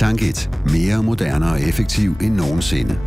Tankit. Mere moderne og effektiv end nogensinde.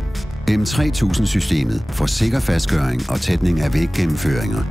M3000-systemet for sikker fastgøring og tætning af væggennemføringer.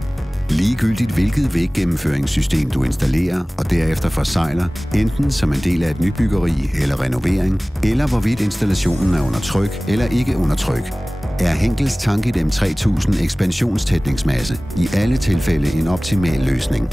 Ligegyldigt hvilket væggennemføringssystem du installerer og derefter forsejler, enten som en del af et nybyggeri eller renovering, eller hvorvidt installationen er under tryk eller ikke under tryk, er Henkels Tankit M3000 ekspansionstætningsmasse i alle tilfælde en optimal løsning.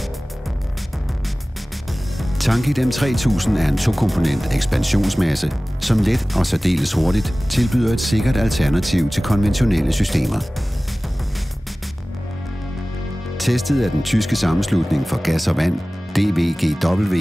Tanki M3000 er en tokomponent ekspansionsmasse, som let og særdeles hurtigt tilbyder et sikkert alternativ til konventionelle systemer. Testet af den tyske sammenslutning for gas og vand, DVGW,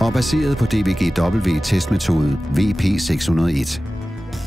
og baseret på DVGW-testmetode VP601.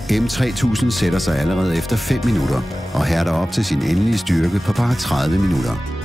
M3000 sætter sig allerede efter 5 minutter og hærder op til sin endelige styrke på bare 30 minutter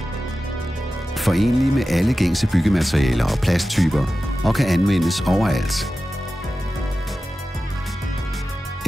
forenlige med alle gængse byggematerialer og plasttyper og kan anvendes overalt.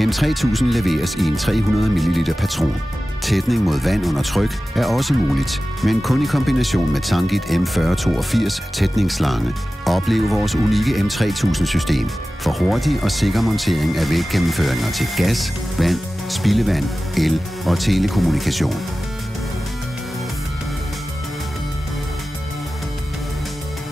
M3000 leveres i en 300 ml patron. Tætning mod vand under tryk er også muligt, men kun i kombination med Tangit M4082 tætningsslange. Oplev vores unikke M3000-system for hurtig og sikker montering af væggennemføringer til gas, vand, spildevand, el og telekommunikation.